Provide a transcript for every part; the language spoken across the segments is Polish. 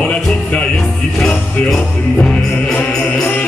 Ona piękna jest i każdy o tym wie.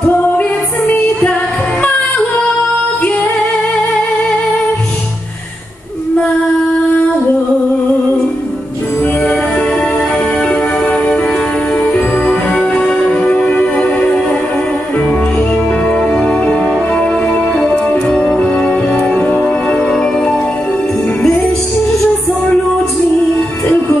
Tengo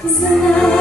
This is